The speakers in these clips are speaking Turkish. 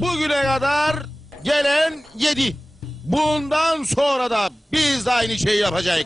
bugüne kadar gelen yedi. Bundan sonra da biz de aynı şeyi yapacağız.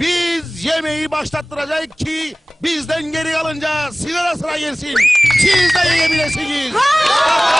Biz yemeği başlattıracağız ki bizden geri kalınca de sıra gelsin. Siz de yiyebilirsiniz.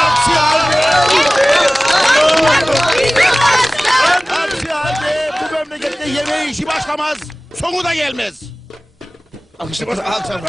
Aksi halde, aksi halde bu memlekette yeme işi başlamaz. Sonu da gelmez. Alkışlar, alkışlar.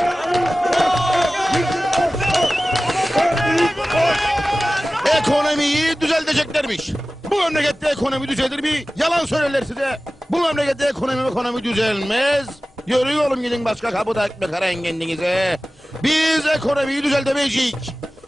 Ekonomiyi düzelteceklermiş. Bu memlekette ekonomi düzelir mi? Yalan söylerler size. Bu memlekette ekonomi ekonomi düzelmez. Yürü oğlum gidin başka kapıda ekmek arayın kendinize. Biz ekonomiyi düzeltemeyeceğiz.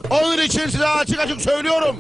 Onun için size açık açık söylüyorum.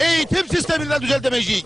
Eğitim sistemini de düzeltemeyeceğiz.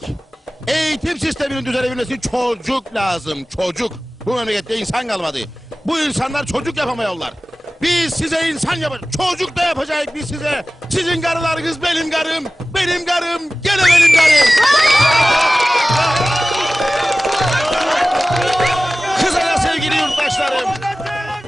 Eğitim sisteminin düzelebilmesi çocuk lazım. Çocuk. Bu memlekette insan kalmadı. Bu insanlar çocuk yapamıyorlar. Biz size insan yapacağız. Çocuk da yapacağız biz size. Sizin karılarınız benim karım. Benim karım gene benim karım. Kısaca sevgili yurttaşlarım.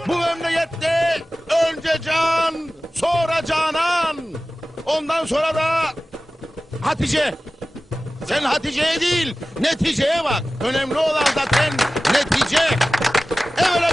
Bu memlekette önce can, sonra canan. Ondan sonra da Hatice. Sen Hatice'ye değil, neticeye bak. Önemli olan zaten netice. Evvela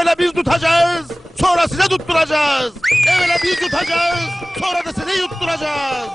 Evvela biz tutacağız, sonra size tutturacağız. Evvela biz tutacağız, sonra da size yutturacağız.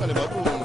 Hadi bakalım.